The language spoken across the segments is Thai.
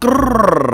Тррррр.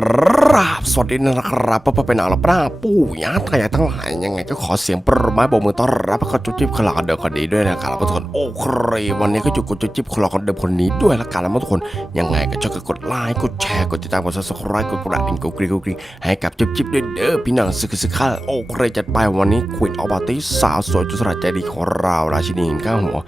ราบสวัสดีนะครับพ่อเป็นอาลปราปู่ย่าตายายทั้งหลายยังไงก็ขอเสียงปรบไม้บอกมือต้อนรับพระจุจิ๊บขลาเดิมคนนี้ด้วยนะครับทุกคนโอ้ครวันนี้ก็จุกจุจิ๊บขลาคนเดิมคนนี้ด้วยละกันแล้วทุกคนยังไงก็ช่วยกดไลค์กดแชร์กดติดตามกดซับสไครต์กดกระดิ่งกดกริ๊งกดกริ๊งให้กับจุจิ๊บด้วยเด้อพี่น้องสึกสึกข้าโอ้ครจัดไปวันนี้ควีนออบาติสาวสวยจุสระใจดีของเราราชินีข้าหัว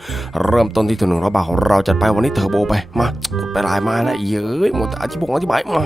เริ่มต้นที่ตัวหนึ่งร้อยบาทของเราจัดไปวันนี้เทอร์โบไปมากดไปลายมานะเย้ยหมดอธิบงอธิบายมา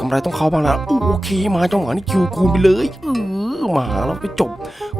กำไรต้องเข้าบ้างแล้วโอเคมาจังหวะนี้คิวคูณไปเลยเออมาแล้วไปจบ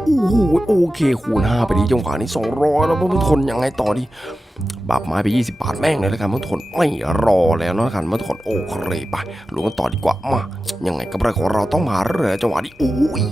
โอ้โหโอเคคูณห้าไปดีจังหวะนี้สองร้อยแล้วเพื่อนทนยังไงต่อดี ปรับไม้ไป 20 บาทแม่งเลยแล้วกันเพื่อนทนไม่รอแล้วนะครับเพื่อนทนโอเคไปลุ้นกันต่อดีกว่ามายังไงกำไรของเราต้องมาเรื่อยๆจังหวะนี้โอ้ย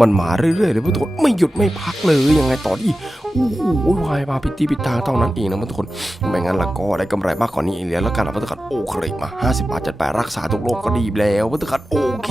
มันมาเรื่อยๆเลยเพื่อนทนไม่หยุดไม่พักเลยยังไงต่อดีโอ้โหวายมาปิดที่ปิดทางเท่านั้นเองนะทุกคนไม่งั้นละก็ได้กำไรมากกว่านี้อีกแล้วแล้วกันนะพุทนโอเคมา50 บาทจัดไปรักษาทุกโรคก็ดีแล้วพุทนโอเค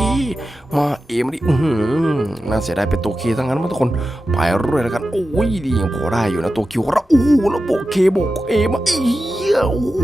มาเอมดิอือหือน่าเสียดายเป็นตัวเคทั้งนั้นมันทุกคนไปเรื่อยแล้วกันโอ้ยดียังพอได้อยู่นะตัวคิวเราโอ้โหแล้วโบเคโบเอมาเอี้ยโอ้โห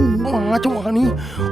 มาจังหวะนี้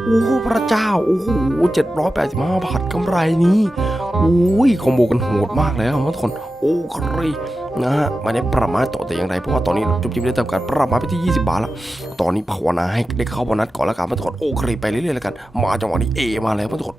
โอ้พระเจ้า โอ้โหเจ็ดร้อยแปดสิบห้าบาทกำไรนี้โอ้ยคอมโบกันโหดมากแล้วนะทุกคน โอ้เคนะฮะไมาได้ประมาทต่อแต่อย่างไรเพราะว่าตอนนี้จุ๊บจิ๊บได้ทำการประมาทไปที่ 20 บาทแล้ว ตอนนี้ภาวนาให้ได้เข้าโบนัสก่อนแล้วกันมาถอดโอเคไปเรื่อยๆแล้วกัน มาจังหวะนี้เอมาแล้วมาถอด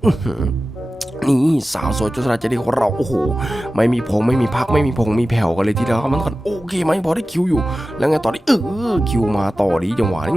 นี่สาวสวยจุฬาใจดีของเราโอ้โหไม่มีพงไม่มีพักไม่มีพงมีแผ่วกันเลยทีเดียวครับมันก่อนโอเคไหมพอได้คิวอยู่ แล้วไงตอนนี้เออคิวมาต่อดีจังหวะนี้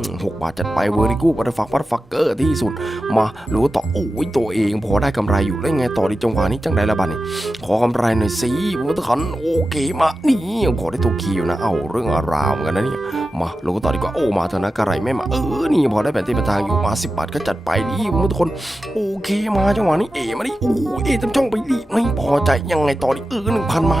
หกบาทจัดไปเวอร์ดิกูบัตฟักบัตฟักเกอร์ที่สุด มารู้ต่อโอ้ยตัวเองพอได้กำไรอยู่แล้วไงต่อดีจังหวะนี้จังไดละบัดนี่ขอกำไรหน่อยสิผมต้องขันโอเคมานี่ยังพอได้ตัวคิวนะ เอาเรื่องอาราวเหมือนกันนะเนี่ยมารู้ต่อดีกว่าโอ้มาเถอะนะกระไรไม่มาเออนี่พอได้แผนที่ประทางอยู่มาสิบบาทก็จัดไปดีผมทุกคนโอเคมาจังหวะนี้เอมาดิโอ้ยเอเต็มช่องไปดิไม่พอใจยังไงต่อดีเออหนึ่งพันมา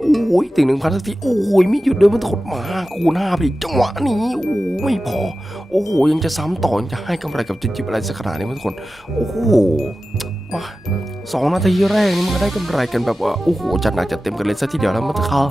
โอ้ยถึงหนึ่งพันสักทีโอ้ยไม่หยุดเดินมันถดมาคูณห้าไปดิจังหวะนี้โอ้ยไม่พอ โอ้โหยังจะซ้ำต่อยังจะให้กำไรกับจิบอะไรสักขนาดนี้ทุกคน โอ้โหมาสองนาทีแรกนี่มันก็ได้กำไรกันแบบว่าโอ้โหจัดหนักจัดเต็มกันเลยซะทีเดียวแล้วมันค่ะ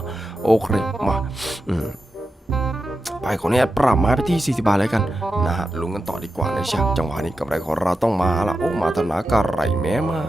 โอเคมาอืม ไปของนี้ปรับมาไปที่ 40 บาทเลยกันนะฮะลุ้นกันต่อดีกว่านะชักจังหวะนี้กำไรของเราต้องมาละโอ้มาธนากระไรแม้มา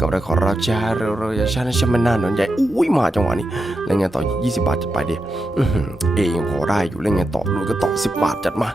กำไรของเราช้าเร็วๆอย่าช้านะช้ามันนานหนอนใหญ่อุ้ยมาจังหวะนี้แล้วไงต่อ 20 บาทจัดไปเดิอื้อหือเองพอได้อยู่แล้วไงต่อลุ้นกันต่อ 10 บาทจัดมา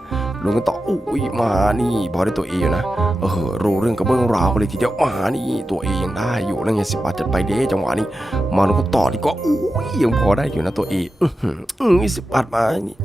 ลุ้นกันต่ออุ้ยมานี่พอได้ตัวเออยู่นะเออรู้เรื่องกับเบื้องราวกันเลยทีเดียวมานี่ตัวเองยังได้อยู่แล้วไงสิบบาทจัดไปเด้จังหวะนี้ มาลุงกันต่อดีกว่าอุ้ยยังพอได้อยู่นะตัวเองอื้อหืออือสิบบาทมานี่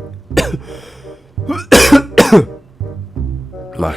มา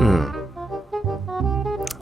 อืม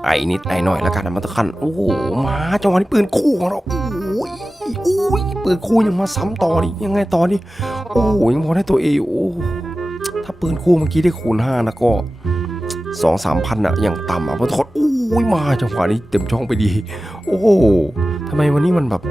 ไอ้นิดไอ้หน่อยแล้วกันนะมาตะคันโอ้โหมาจังหวะนี้ปืนคู่ของเราโอ้ยโอ้ยปืนคู่ยังมาซ้ำต่อดิยังไงต่อดิโอ้โหยังพอได้ตัวเองอยู่โอ้ถ้าปืนคู่เมื่อกี้ได้คูณห้านะก็สองสามพันอะอย่างต่ำอะเพราะทุกคนโอ้ยมาจังหวะนี้เต็มช่องไปดี โอ้โหำไมวันนี้มันแบบ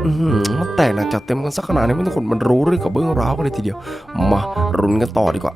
มันแตกหนักจากเต็มกันสักขนาดนี้ไม่ทุกคนมันรู้เรื่องกับเบื้องราวกันเลยทีเดียว มารุนกันต่อดีกว่า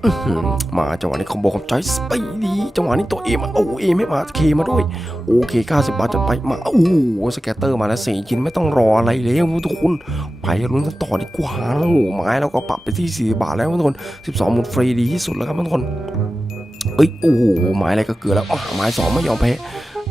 มาจังหวะนี้คอมโบคอมจอยสไปดีจังหวะนี้ตัวเอมาโอ้เอไม่มาเคมาด้วยโอเค90บาทจัดไปมาโอ้สแกตเตอร์มาแล้วสี่ชิ้นไม่ต้องรออะไรแล้วทุกคนไปรุนกันต่อดีกว่าโอ้โหไม้เราก็ปรับไปที่4บาทแล้วทุกคน12หมุนฟรีดีที่สุดแล้วครับทุกคนเอ้ยโอ้โหไม้อะไรก็เกลือแล้วอ้าวไม้สองไม่ยอมแพ้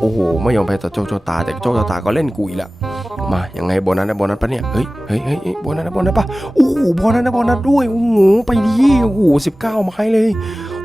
โอ้โหไม่ยอมแพ้ต่อโจโจตาแต่โจโจตาก็เล่นกุยละมายังไงโบนัสนะโบนัสปะเนี่ยเฮ้ยเฮ้ยเฮ้ยเฮ้ยโบนัสนะโบนัสปะโอ้โหโบนัสนะโบนัสด้วยโอ้โหไปดีโอ้โหสิบเก้าไม้เลย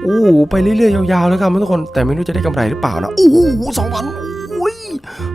โอ้โหไปเรื่อยๆยาวๆแล้วกันทุกคนแต่ไม่รู้จะได้กำไรหรือเปล่านะโอ้โหสองพันโอ้ย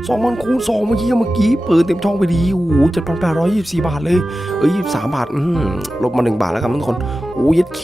สองพันคูณสองเมื่อกี้เมื่อกี้เปิดเต็มช่องไปดีโอ้โหเจ็ดพันแปดร้อยยี่สิบสี่บาทเลยเอ้ยยี่สิบสามบาทอืมลบมาหนึ่งบาทแล้วกันทุกคนโอ้ยเย็ดเค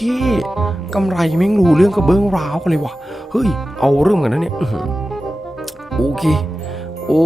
กำไรแม่รู้เรื่องกับเบื้องราวกันเลยว่ะเฮ้ยเอาเรื่องกันนะเนี่ย โอเค โอ้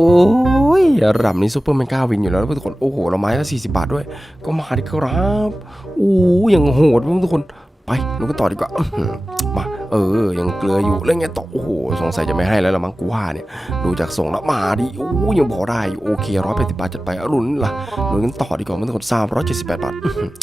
ยระดับนี้ซูเปอร์แมนก้าวินอยู่แล้วนทุกคน โอ้โห เราไม้ละสี่สิบาทด้วย ก็มาดิครับ โอ้ยยังโหดทุกคน ไปลุกันต่อดีกว่า มา เออ ยังเกลืออยู่แล้วไงต่อโอ้โหสงสัยจะไม่ให้แล้วละมั้งกูว่าเนี่ยดูจากส่งแล้วมาดิโอ้ยยังพอได้อยู่โอเคร้อยแปดสิบบาทจัดไปอรุณล่ะลุ้นกันต่อดีกว่ามันทุกคนสามร้อยเจ็ดสิบแปดบาท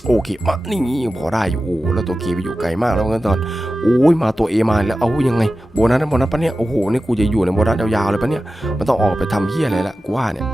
โอเคมานี่ยังพอได้อยู่โอ้แล้วตัวเคไปอยู่ไกลมากแล้วกันตอนโอ้ยมาตัวเอมาแล้วเอายังไงโบนัสนะโบนัสปะเนี่ยโอ้โหนี่กูจะอยู่ในโบนัสยาวๆเลยปะเนี่ยมันต้องออกไปทำเฮี้ยอะไรละกูว่าเนี่ย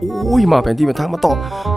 โอ้ยมาแผนที่เป็นทางมาต่อ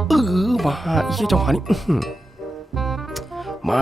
เออมาอีกจังหวะนี้มา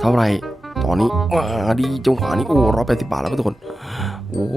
เท่าไหร่ อนนี้มาดีจังหวะนี้โอ้ร้อยแปดสิบบาทแล้วทุกคน โอ้โห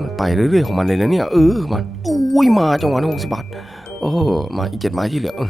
มันไปเรื่อยๆของมันเลยนะเนี่ยเออมันอุ้ยมาจังหวะนี้หกสิบบาทโอ้มาอีกเจ็ดไม้ที่เหลืออื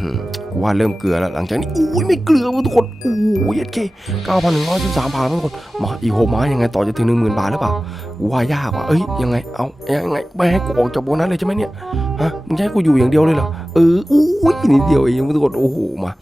กูว่าเริ่มเกลือแล้วหลังจากนี้อุ้ยไม่เกลือวะทุกคนโอ้ยเอ็ดเคเก้าพันหนึ่งร้อยสิบสามบาทแล้วทุกคนมาอีกหกไม้ยังไงต่อจะถึงหนึ่งหมื่นบาทหรือเปล่ากูว่ายากว่ะเอ้ยยังไงเอายังไงไม่ให้กูออกจากโบนัสเลยใช่ไหมเนี่ยฮะมึงจะให้กูอยู่อย่างเดียวเลยเหรอเอออุ้ยนิดเดียวเองทุกคนโอ้โหมา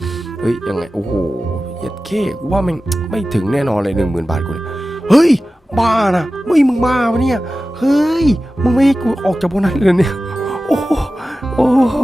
เฮ้ยยังไงโอ้โหเอ็ดเคกูว่ามันไม่ถึงแน่นอนเลยหนึ่งหมื่นบาทกูเนี่ยเฮ้ยบ้านะเฮ้ยมึงบ้าปะเนี่ยเฮ้ยมึงไม่ให้กูออกจากโบนัสเลยเนี่ยโอ้โหโอ้โห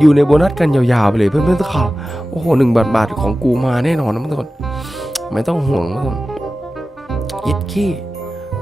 อยู่ในโบนัสกันยาวๆไปเลยเพื่อนๆทุกข่าวโอ้โหหนึ่งบาทบาทของกูมาแน่นอนนะทุกคนไม่ต้องห่วงไม่ต้องยิดขี้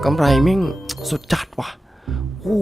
กำไรแม่งสุดจัดว่ะโอ้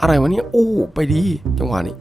อะไรวะเนี่ยโอ้ไปดีจังหวะนี้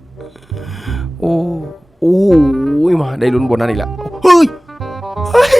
โอ้ โอ้ยมาได้ลุ้นบนัสอีกแล้วเฮ้ยเฮ้ย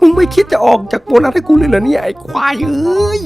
มึงไม่คิดจะออกจากโบนัสให้กูเลยเหรอเนี่ยไอ้ควายเอ้ย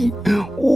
โอ้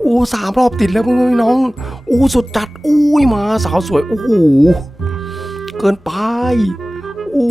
โอ้สามรอบติดแล้วมึงน้องโอ้สุดจัดอุ้ยมาสาวสวยโอ้โหเกินไปโอ้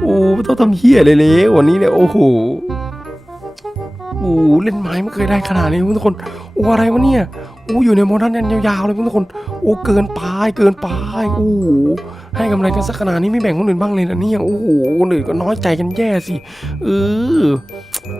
โอ้ไม่ต้องทำเฮี้ยเลยเลยวันนี้เนี่ยโอ้โห โอ้เล่นไม้ไม่เคยได้ขนาดนี้ทุกคนโอ้อะไรวะเนี่ยโอ้อยู่ในโมนัสยันยาวๆเลยทุกคนโอ้เกินไปเกินไปโอ้ให้กำไรกันสักขนาดนี้ไม่แบ่งคนอื่นบ้างเลยนะเนี่ยโอ้โหคนอื่นก็น้อยใจกันแย่สิเออ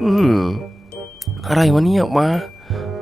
อืมอะไรวะเนี่ยมา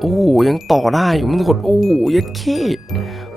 โอ้ยังต่อได้อยู่ทุกคนโอ้ยัดเข้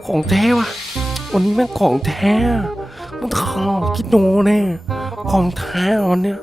ของแท้วะวันนี้แม่งของแท้มันทองคิดโนแน่ของแท้วันเนี้ย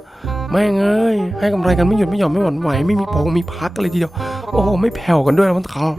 แม่งเอ้ยให้กำไรกันไม่หยุดไม่หย่อนไม่หวั่นไหวไม่มีพงมีพักกันเลยทีเดียว โอ้โหไม่แผ่วกันด้วยนะมันทอง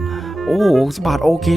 โอ้โหสิบาทโอเค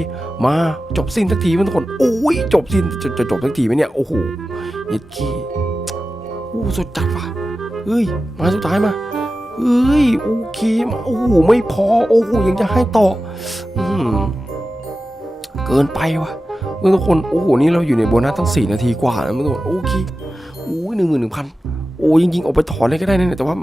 มาจบสิ้นสักทีมันทุกคนโอ้ยจบสิ้นจะจะจบสักทีไหมเนี่ยโอ้โหเยัดเข้โอ้สุดจัดว่ะเฮ้ยมาสุดท้ายมาเอ้ยโอเคมาโอ้โหไม่พอโอ้โหยังจะให้ต่ออืมเกินไปวะเมื่อทุกคนโอ้โหนี่เราอยู่ในโบนัสตั้งสี่นาทีกว่าแล้วเมื่อทุกคนโอเคโอ้ยหนึ่งหมื่นหนึ่งพัน อ้ยจริงๆออกไปถอนเลยก็ได้นะแต่ว่า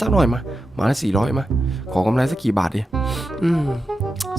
สักหน่อยมา มาสี่ร้อยมา ขอกำไรสักกี่บาทดิอืม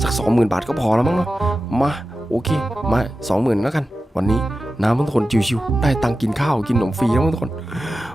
สักสองหมื่นบาทก็พอแล้วมั้งเนาะมา โอเค มาสองหมื่นแล้วกัน วันนี้น้ำมันทุกคนชิวๆได้ตังกินข้าวกินขนมฟรีแล้วมั้งทุกคน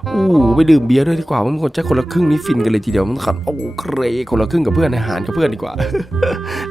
โอ้ไปดื่มเบียร์ด้วยดีกว่าบางคนใช้คนละครึ่งนี่ฟินกันเลยทีเดียวมันขัดโอ้เครคนละครึ่งกับเพื่อนในหารกับเพื่อนดีกว่า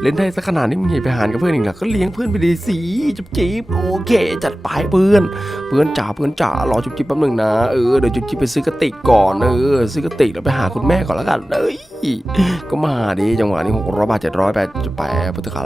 เล่นได้สักขนาดนี้มึงอย่าไปหารกับเพื่อนอีกหรอก็เลี้ยงเพื่อนไปดีสิจุ๊บจิ๊บโอเค จัดไปเพื่อน เพื่อนจ๋าเพื่อนจ๋ารอจุ๊บจิ๊บแป๊บหนึ่งนะเออเดี๋ยวจุ๊บจิ๊บไปซื้อกระติกก่อนเออซื้อกระติกแล้วไปหาคุณแม่ก่อนแล้วกันเอ้ยก็มาดิจังหวะนี้หกร้อยบาทเจ็ดร้อยแปดจะไปพุทธคัน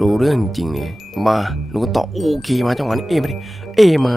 รู้เรื่องจริงๆเนี่ยมาลุงก็ต่อโอเคมาจังหวะนี้เอมาดิเอมา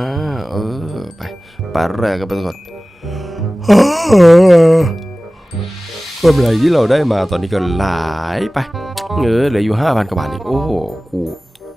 เออไปไปแรกกันไปก่อนกำไรที่เราได้มาตอนนี้ก็หลายไปเออเหลืออยู่ห้าพันกว่าบาทอีกโอ้โหกู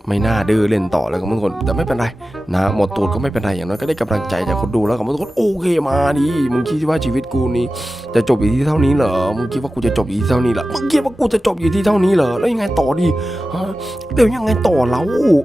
ไม่น่าดื้อเล่นต่อแล้วกับมึงคนแต่ไม่เป็นไรนะหมดตูดก็ไม่เป็นไรอย่างน้อยก็ได้กำลังใจจากคนดูแล้วกับมึงคนโอเคมาดิมึงคิดว่าชีวิตกูนี้จะจบอยู่ที่เท่านี้เหรอมึงคิดว่ากูจะจบอยู่ที่เท่านี้เหรอมึงคิดว่ากูจะจบอยู่ที่เท่านี้เหรอแล้วยังไงต่อดีฮะเดี๋ยวยังไงต่อเรา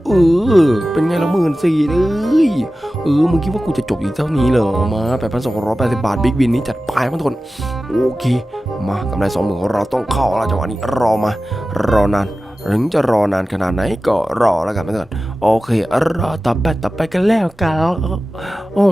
เออ เป็นไงละหมื่นสี่เอ้ยเออมึงคิดว่ากูจะจบอยู่เท่านี้เหรอมาแปดพันสองร้อยแปดสิบบาทบิ๊กวินนี้จัดไปมันทุกคนโอเค มากำไรสองหมื่นของเราต้องเข้าแล้วจังหวะนี้รอมารอนาน ถึงจะรอนานขนาดไหนก็รอแล้วกันทุกคนโอเครอต่อไปต่อไปกันแล้วกันโอ้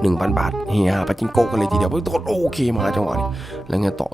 หนึ่งพันบาทเฮียปาจิงโกะกันเลยทีเดียวทุกคนโอเคมาจังหวะนี้แล้วไงต่อ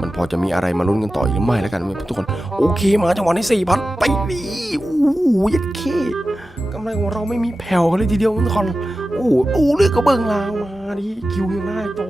มันพอจะมีอะไรมาลุ้นกันต่ออีกหรือไม่แล้วกันทุกคนโอเคมาจังหวะนี้สี่พันไปดีโอ้ยัดเคกำไรของเราไม่มีแผ่วกันเลยทีเดียวทุกคนโอ้โหดูเลือกกระเบื้องลาวมาดิคิวยังได้โต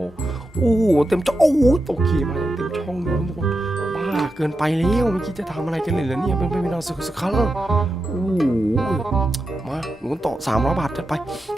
โอ้เต็มช่องโอ้โหโอเคมาเต็มช่องเลยทุกค เกินไปแล้วไม่คิดจะทำอะไรกันเลยเหรอเนี่ยเป็นไปไม่ได้สักสักครั้งโอ้โหมาหนูต่อสามร้อยบาทจัดไป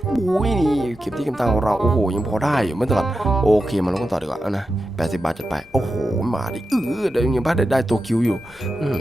โอ้ยนี่เก็บที่เก็บตังของเราโอ้โหยังพอได้อยู่ไม่ต้องโอเคมาลุ้นกันต่อดีกว่าเอานะแปดสิบบาทจัดไปโอ้โหมาดิเออเดี๋ยวยังพลาดได้ได้ตัวคิวอยู่ อืม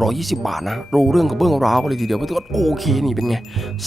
ร้อยยี่สิบบาทนะ รู้เรื่องกับเบื้องราวกันเลยทีเดียวไม่ต้องโอเคนี่เป็นไง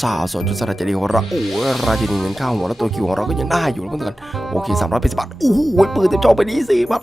สาวสวยจุดสระจะดีของเราโอ้ราชินีเงินข้าวหัวแล้วตัวคิวของเราก็ยังได้อยู่แล้วเพื่อนกันโอเคสามร้อยแปดสิบบาทโอ้โหปืนเต็มจอไปดีสิบาท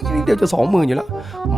ยเดียวจะสองหมื่นอยู่แล้ว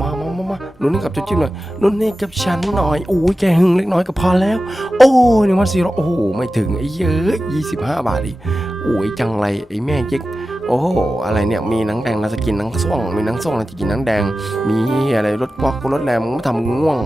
มามามามาลุ้นให้กับเจุ๊จิ้มหน่อยลุ้นให้กับฉันหน่อยโอ้ยแกหึงเล็กน้อยก็พอแล้ว โอ้ยหนึ่งพันสี่ร้อยโอ้โหไม่ถึงไอ้เยอะยี่สิบห้าบาทอีกโอ้ยจังไรไอ้แม่เจ๊กโอ้โหอะไรเนี่ยมีหนังแดงนาสกินหนังส่วงมีหนังส่วงนาสกินหนังแดง มีอะไรรถปอกรถแรมมึงไม่ทำง่วง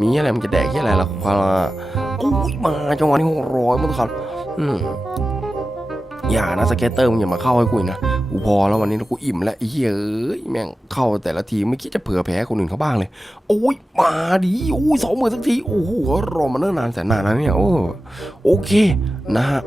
มีอะไรมันจะแดกที่อะไรล่ะครับโอ้ยมาจังหวะนี้หกร้อยมั้งครับอืมอย่านะสเก็ตเตอร์มึงอย่ามาเข้าให้กูนะ กูพอแล้ววันนี้นะกูอิ่มแล้วไอ้เยเอ้ยแม่งเข้าแต่ละทีไม่คิดจะเผื่อแพ้คนอื่นเขาบ้างเลย โอ้ยมาดิโอ้ยสองหมื่นสักทีโอ้โหรอมาเนิ่นนานแสนนานนะเนี่ยโอ้โอเคนะฮะ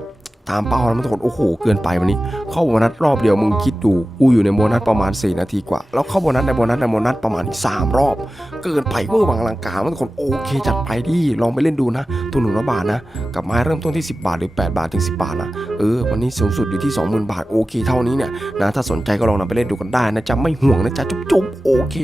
ตามเป้าแล้วมันทุกคนโอ้โหเกินไปวันนี้ เข้าโบนัสรอบเดียวมึงคิดดูกูอยู่ในโบนัสประมาณ 4 นาทีกว่า แล้วเข้าโบนัสในโบนัสในโบนัสประมาณ 3 รอบ เกินไปเวอร์วังลังกามันทุกคนโอเคจัดไปดิลองไปเล่นดูนะตัวหนึ่งร้อยบาทนะกับไม้เริ่มต้นที่ 10 บาทหรือ 8 บาทถึง 10 บาทนะเออวันนี้สูงสุดอยู่ที่ 20,000 บาทโอเคเท่านี้เนี่ยนะถ้าสนใจก็ลองนำไปเล่นดูกันได้นะจ๊ะไม่ห่วงนะจ๊ะจุ๊บๆโอเค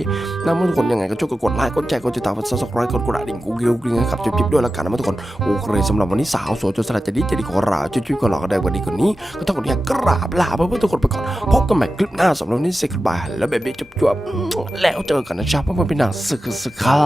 นะทุกคนยังไงก็ช่วยกดไลค์กดแชร์กดติดตามกดซับสไครต์กดกระดิ่งกูกิลกริงให้กับจิ๊บๆด้วยละกันนะทุกคนโอเคสำหรับวันนี้สาวสวยจนสลัดจะดีจะดีขอราจุ๊บๆก็ลอกันได้วันนี้คนนี้ ก็ต้องขออนุญาตกราบลาเพื่อนๆทุกคนไปก่อนพบกันใหม่คลิปหน้าสำหรับนี้เซ็กบายแล้วเบบี้จุ๊บๆแล้วเจอกันนะจ๊ะเพื่อนๆเป็นนางสึกสึกค่ะ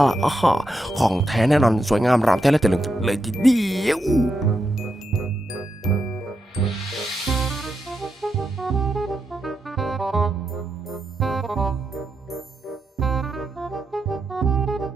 ของแท้แน่นอนสวยงามรามแท้และเจริญเลยทีเดียว